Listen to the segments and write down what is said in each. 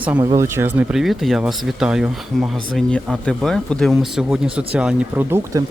Саме величезний привіт. Я вас вітаю в магазині АТБ. Подивимося сьогодні соціальні продукти,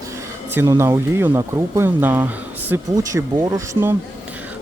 ціну на олію, на крупи, на сипучі, борошно,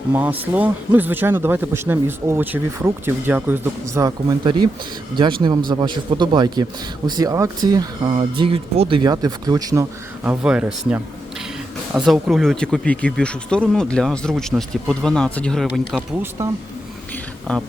масло. Ну і звичайно, давайте почнемо із овочів і фруктів. Дякую за- коментарі. Вдячний вам за ваші вподобайки. Усі акції діють по 9 включно вересня. Заокруглюю ті копійки в більшу сторону для зручності. По 12 гривень капуста,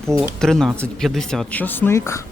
по 13,50 часник.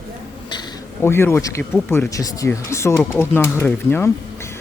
Огірочки пупирчасті 41 гривня.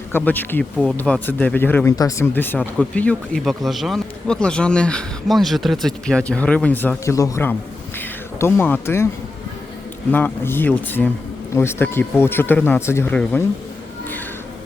Кабачки по 29 гривень та 70 копійок. І баклажан. Баклажани майже 35 гривень за кілограм. Томати на гілці ось такі по 14 гривень.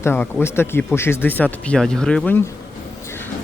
Так, ось такі по 65 гривень.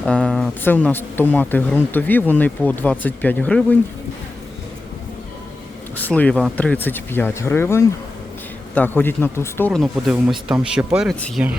Е, Це у нас томати ґрунтові, вони по 25 гривень. Слива 35 гривень. Так, ходіть на ту сторону, подивимось, там ще перець є.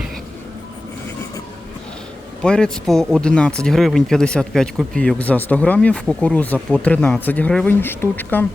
Перець по 11 гривень 55 копійок за 100 грамів, кукуруза по 13 гривень штучка,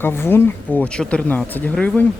кавун по 14 гривень,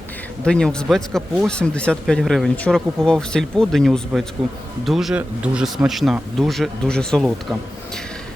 диня узбецька по 75 гривень. Вчора купував в сільпо диню узбецьку, дуже-дуже смачна, дуже-дуже солодка.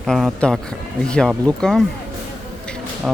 А, так, яблука.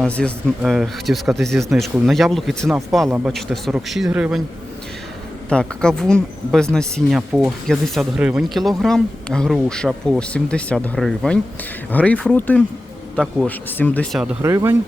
Зі, е, хотів сказати зі знижкою. На яблуки ціна впала, бачите, 46 гривень. Так, кавун без насіння по 50 гривень кілограм, груша по 70 гривень, грейпфрути також 70 гривень,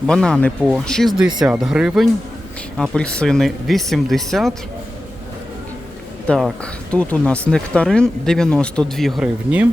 банани по 60 гривень, апельсини 80. Так, тут у нас нектарин 92 гривні,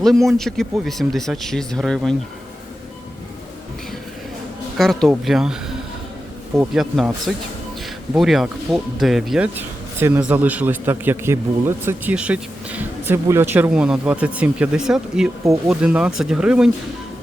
лимончики по 86 гривень. Картопля по 15, буряк по 9. Ціни залишились так, як і були, це тішить. Цибуля червона 27,50 і по 11 гривень.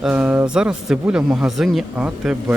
Е, зараз цибуля в магазині АТБ.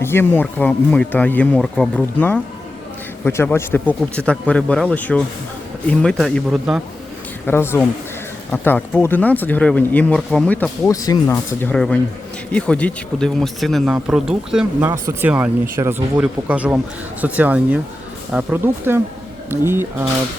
Є морква мита, є морква брудна. Хоча, бачите, покупці так перебирали, що і мита, і брудна разом. А так, по 11 гривень і морква мита по 17 гривень. І ходіть, подивимось ціни на продукти, на соціальні. Ще раз говорю, покажу вам соціальні е, продукти і е,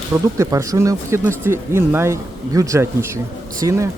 продукти першої необхідності і найбюджетніші ціни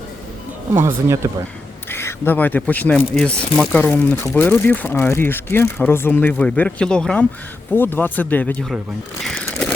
у магазині АТБ. Давайте почнемо із макаронних виробів. Ріжки, розумний вибір, кілограм по 29 гривень.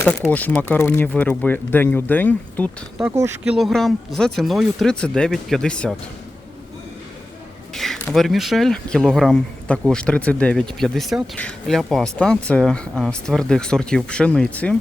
Також макаронні вироби день у день. Тут також кілограм за ціною 39,50. Вермішель кілограм також 39,50. Ля паста це з твердих сортів пшениці.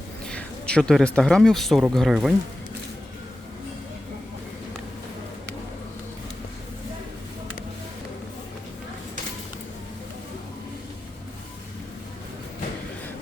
400 грамів 40 гривень.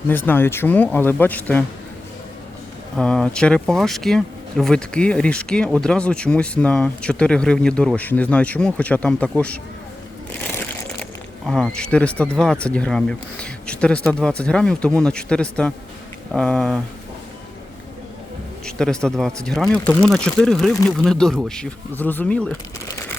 Не знаю чому, але бачите, черепашки, витки, ріжки одразу чомусь на 4 гривні дорожчі. Не знаю чому, хоча там також ага, 420 грамів. 420 грамів, тому на 400. 420 грамів, тому на 4 гривні вони дорожчі. Зрозуміли?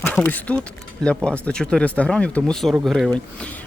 А ось тут для пасти 400 грамів, тому 40 гривень.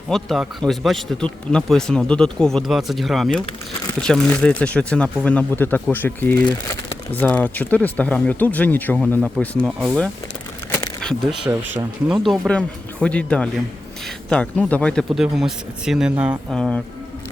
От так. Ось бачите, тут написано додатково 20 грамів. Хоча мені здається, що ціна повинна бути також, як і за 400 грамів. Тут вже нічого не написано, але дешевше. Ну добре, ходіть далі. Так, ну давайте подивимось ціни на, е,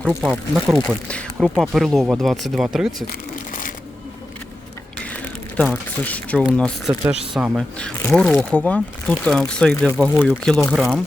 крупа, на крупи. Крупа перлова 22,30. Так, це що у нас? Це те ж саме. Горохова. Тут а, все йде вагою кілограм.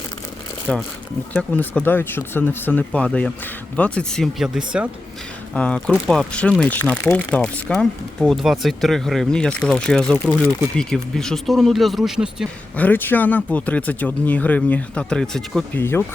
Так, от як вони складають, що це не все не падає. 27,50. А, крупа пшенична полтавська по 23 гривні. Я сказав, що я заокруглюю копійки в більшу сторону для зручності. Гречана по 31 гривні та 30 копійок.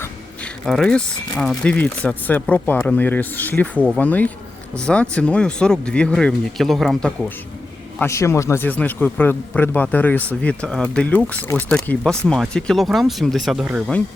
Рис, дивіться, це пропарений рис шліфований за ціною 42 гривні. Кілограм також. А ще можна зі знижкою придбати рис від е, Deluxe, ось такий басматі, кілограм 70 гривень.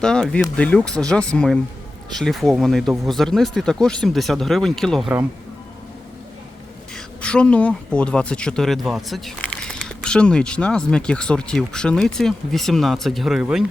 Та від Deluxe жасмин, шліфований довгозернистий, також 70 гривень кілограм. Пшоно по 24,20. пшенична з м'яких сортів пшениці 18 гривень.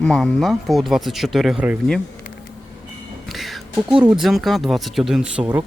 Манна по 24 гривні. Кукурудзянка 21,40.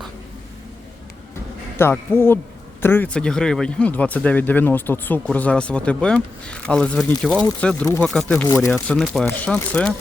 Так, по 30 гривень, ну 29,90 цукор зараз в АТБ. Але зверніть увагу, це друга категорія. Це не перша, це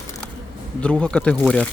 друга категорія.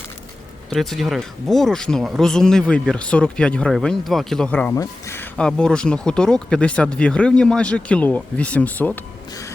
30 гривень. Борошно, розумний вибір 45 гривень, 2 кілограми. А борошно хуторок 52 гривні майже, кіло 800.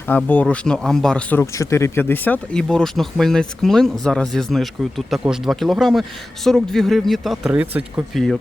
А борошно амбар 44,50 і борошно Хмельницьк млин зараз зі знижкою тут також 2 кілограми 42 гривні та 30 копійок.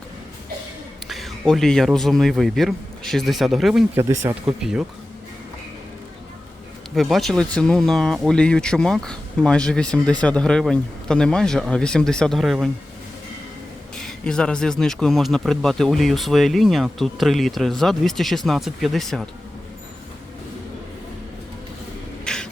Олія розумний вибір 60 гривень 50 копійок. Ви бачили ціну на олію чумак? Майже 80 гривень. Та не майже, а 80 гривень. І зараз зі знижкою можна придбати олію своя лінія, тут 3 літри, за 216,50.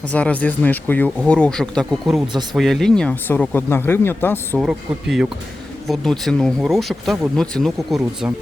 Зараз зі знижкою горошок та кукурудза своя лінія 41 гривня та 40 копійок. В одну ціну горошок та в одну ціну кукурудза.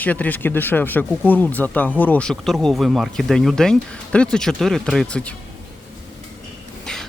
Ще трішки дешевше кукурудза та горошок торгової марки День у день 34,30.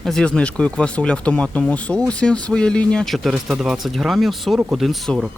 Зі знижкою квасоля в томатному соусі своя лінія 420 грамів 41,40.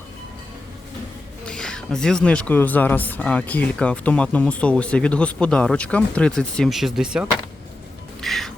Зі знижкою зараз кілька в томатному соусі від господарочка 37,60.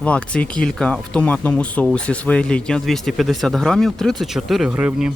В акції кілька в томатному соусі своя лінія 250 грамів 34 гривні.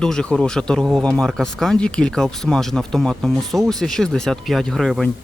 Дуже хороша торгова марка Сканді, кілька обсмажена в томатному соусі 65 гривень.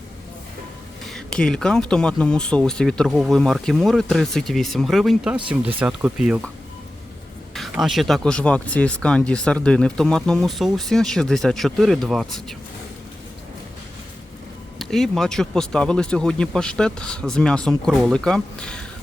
Кілька в томатному соусі від торгової марки Море 38 гривень та 70 копійок. А ще також в акції Сканді сардини в томатному соусі 64,20. І бачу, поставили сьогодні паштет з м'ясом кролика.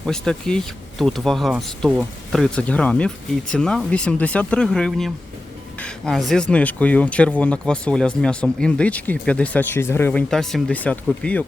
Ось такий. Тут вага 130 грамів і ціна 83 гривні. Зі знижкою червона квасоля з м'ясом індички 56 гривень та 70 копійок.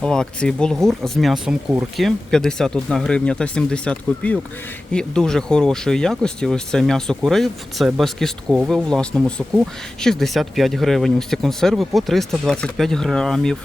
В акції булгур з м'ясом курки 51 гривня та 70 копійок. І дуже хорошої якості. Ось це м'ясо курей, це безкісткове у власному соку 65 гривень. Ці консерви по 325 грамів.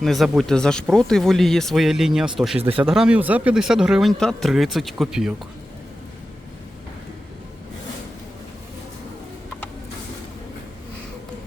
Не забудьте за шпроти в олії своя лінія 160 грамів за 50 гривень та 30 копійок.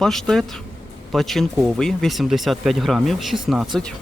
Паштет печінковий 85 грамів 16.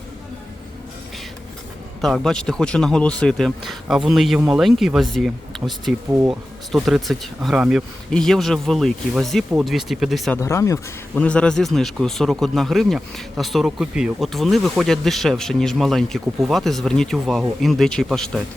Так, бачите, хочу наголосити. А вони є в маленькій вазі, ось ці по 130 грамів, і є вже в великій вазі по 250 грамів. Вони зараз зі знижкою 41 гривня та 40 копійок. От вони виходять дешевше, ніж маленькі купувати. Зверніть увагу, індичий паштет.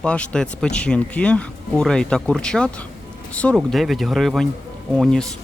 Паштет з печінки, курей та курчат 49 гривень. Оніс.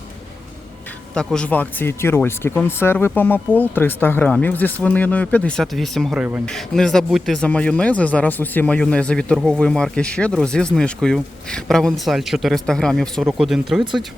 Також в акції тірольські консерви Помапол 300 грамів зі свининою 58 гривень. Не забудьте за майонези. Зараз усі майонези від торгової марки Щедро зі знижкою. Провансаль 400 грамів 41,30.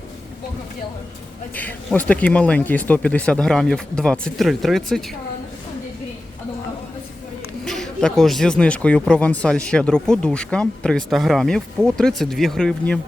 Ось такий маленький 150 грамів 23,30. Також зі знижкою провансаль щедро подушка 300 грамів по 32 гривні.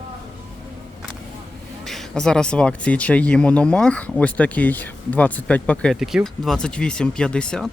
Зараз в акції чаї Мономах. Ось такий 25 пакетиків, 28,50.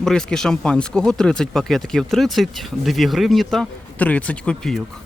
Бризки шампанського 30 пакетиків 32 гривні та 30 копійок.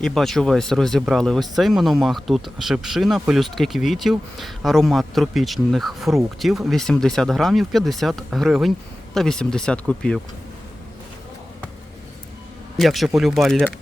І бачу, весь розібрали ось цей мономах. Тут шипшина, пелюстки квітів, аромат тропічних фруктів 80 грамів, 50 гривень та 80 копійок. Якщо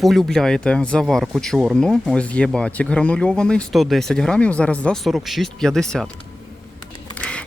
полюбляєте заварку чорну, ось є батік гранульований, 110 грамів, зараз за 46,50.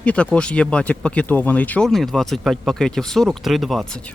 І також є батік пакетований чорний, 25 пакетів 43,20.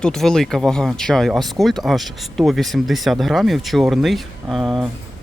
Тут велика вага чаю Аскольд, аж 180 грамів, чорний,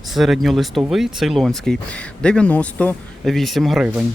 середньолистовий, цейлонський, 98 гривень.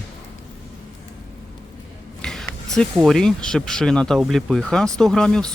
Цикорій, шипшина та обліпиха 100 грамів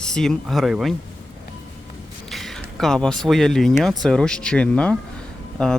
47 гривень. Кава своя лінія, це розчинна.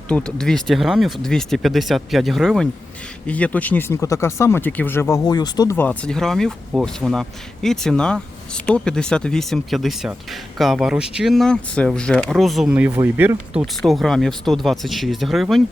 Тут 200 грамів, 255 гривень. І є точнісінько така сама, тільки вже вагою 120 грамів. Ось вона. І ціна 158,50. Кава розчинна, це вже розумний вибір. Тут 100 грамів 126 гривень.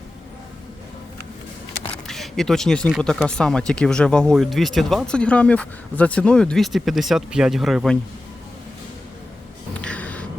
І точнісінько така сама, тільки вже вагою 220 грамів, за ціною 255 гривень.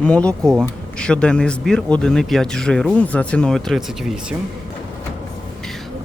Молоко. Щоденний збір 1,5 жиру за ціною 38.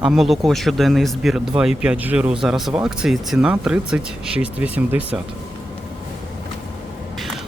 А молоко щоденний збір 2,5 жиру зараз в акції, ціна 36,80.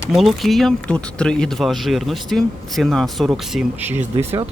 Молокія, тут 3,2 жирності, ціна 47,60.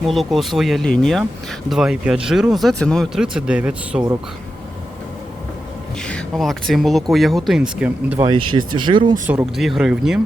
Молоко своя лінія 2,5 жиру за ціною 39,40. В акції молоко яготинське 2,6 жиру 42 гривні.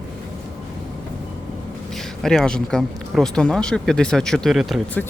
Ряженка просто наше 54,30.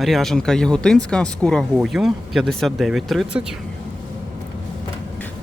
Ряженка яготинська з курагою 59,30.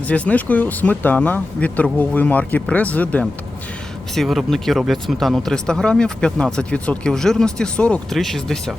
Зі знижкою сметана від торгової марки Президент. Всі виробники роблять сметану 300 грамів, 15% жирності 43,60.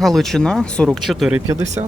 Галичина 44,50.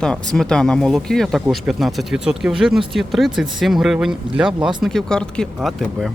Та сметана молокія також 15% жирності 37 гривень для власників картки АТБ.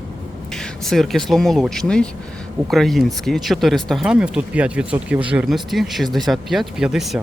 Сир кисломолочний, український 400 грамів, тут 5% жирності 65,50.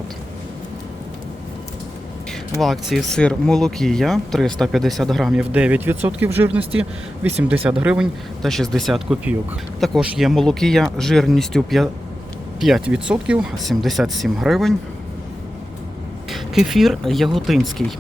В акції сир молокія 350 грамів 9% жирності 80 гривень та 60 копійок. Також є молокія жирністю 5 5% 77 гривень. Кефір яготинський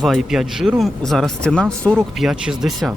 2,5 жиру. Зараз ціна 45,60.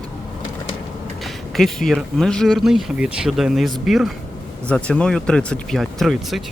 Кефір нежирний від щоденний збір за ціною 35,30.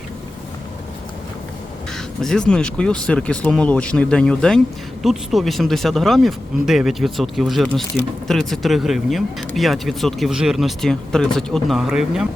Зі знижкою сир кисломолочний день у день. Тут 180 грамів, 9% жирності 33 гривні, 5% жирності 31 гривня.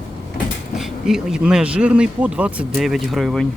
І нежирний по 29 гривень.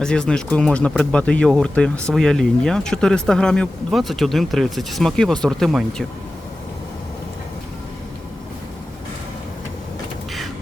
Зі знижкою можна придбати йогурти своя лінія 400 грамів 21,30. Смаки в асортименті.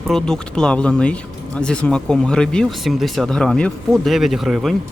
Продукт плавлений зі смаком грибів 70 грамів по 9 гривень.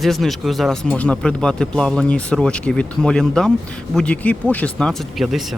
Зі знижкою зараз можна придбати плавлені сирочки від Моліндам будь-які по 16,50.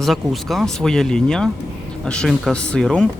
Закуска, своя лінія, шинка з сиром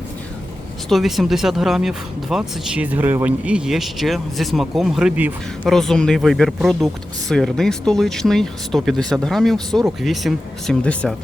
180 грамів, 26 гривень. І є ще зі смаком грибів. Розумний вибір продукт сирний столичний 150 грамів, 48,70.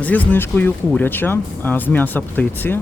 Зі знижкою куряча з м'яса птиці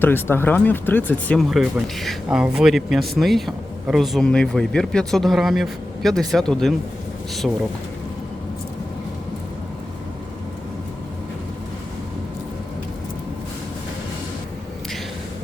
300 грамів, 37 гривень. Виріб м'ясний, розумний вибір 500 грамів, 51,40.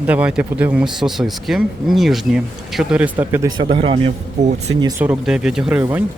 Давайте подивимось сосиски. Ніжні 450 грамів по ціні 49 гривень.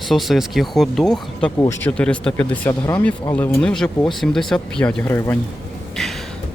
Сосиски хот-дог також 450 грамів, але вони вже по 75 гривень.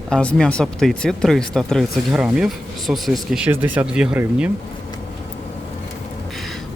А з м'яса птиці 330 грамів, сосиски 62 гривні.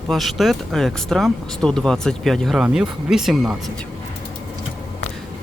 Паштет екстра 125 грамів, 18.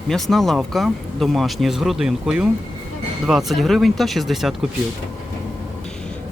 М'ясна лавка домашня з грудинкою 20 гривень та 60 копійок.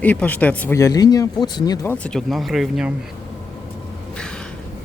І паштет своя лінія по ціні 21 гривня.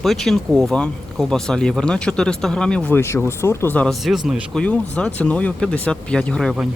Печінкова ковбаса ліверна 400 грамів вищого сорту. Зараз зі знижкою за ціною 55 гривень.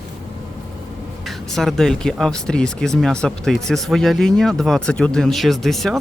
Сардельки австрійські з м'яса птиці своя лінія 21,60.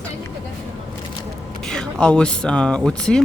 А ось а, оці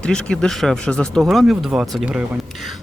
трішки дешевше за 100 грамів 20 гривень.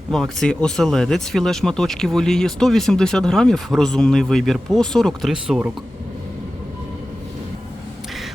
В акції оселедець філе шматочків олії 180 грамів. Розумний вибір по 43,40.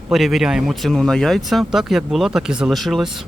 Перевіряємо ціну на яйця. Так як була, так і залишилась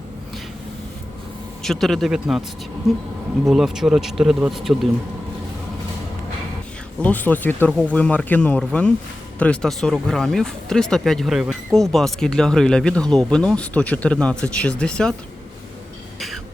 4,19. Ну, Була вчора 4,21. Лосось від торгової марки Норвен 340 грамів, 305 гривень. Ковбаски для гриля від Глобино 114,60.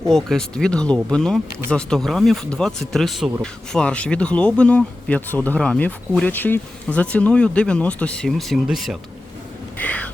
Окест від Глобино за 100 грамів 23,40. Фарш від Глобино 500 грамів курячий за ціною 97,70.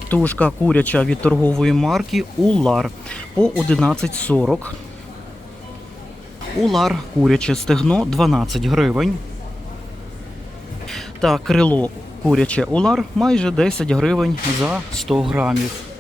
Тушка куряча від торгової марки Улар по 11,40. Улар куряче стегно 12 гривень. Та крило куряче Улар майже 10 гривень за 100 грамів.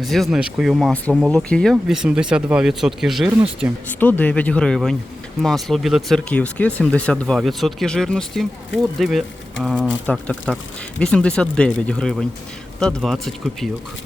Зі знижкою масло молокія 82% жирності 109 гривень. Масло білоцерківське 72% жирності по 9, а, так, так, так, 89 гривень та 20 копійок.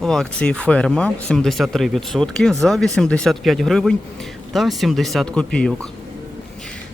В акції ферма 73% за 85 гривень та 70 копійок.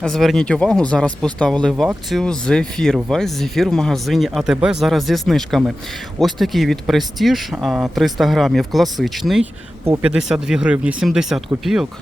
Зверніть увагу, зараз поставили в акцію зефір. Весь зефір в магазині АТБ зараз зі знижками. Ось такий від Престіж, 300 грамів класичний по 52 гривні 70 копійок.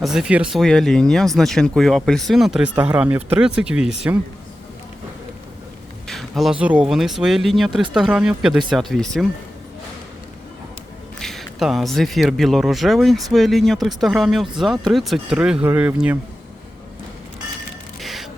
Зефір своя лінія з начинкою апельсина 300 грамів 38. Глазурований своя лінія 300 грамів 58. Та зефір білорожевий своя лінія 300 грамів за 33 гривні.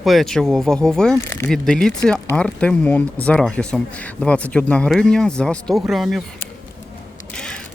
Печиво вагове від Деліція Артемон з арахісом 21 гривня за 100 грамів.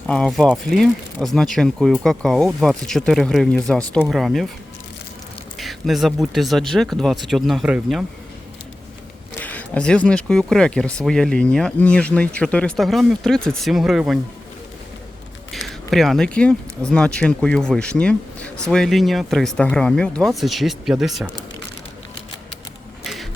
А вафлі з начинкою какао 24 гривні за 100 грамів. Не забудьте за джек 21 гривня. Зі знижкою крекер своя лінія ніжний 400 грамів 37 гривень. Пряники з начинкою вишні. Своя лінія 300 грамів 26,50.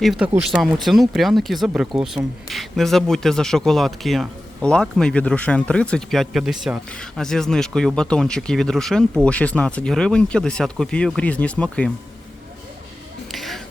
І в таку ж саму ціну пряники з абрикосом. Не забудьте за шоколадки лакми від Рошен 35,50. А зі знижкою батончики від Рошен по 16 гривень 50 копійок різні смаки.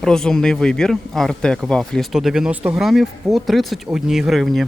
Розумний вибір. Артек вафлі 190 грамів по 31 гривні.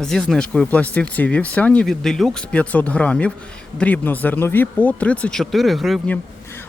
Зі знижкою пластівці вівсяні від Deluxe 500 грамів, дрібнозернові по 34 гривні.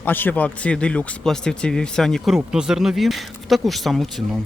А ще в акції Deluxe пластівці вівсяні крупнозернові в таку ж саму ціну.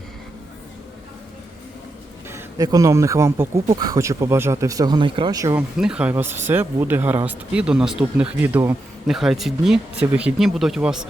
Економних вам покупок хочу побажати всього найкращого. Нехай вас все буде гаразд. І до наступних відео. Нехай ці дні, ці вихідні будуть у вас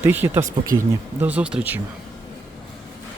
тихі та спокійні. До зустрічі!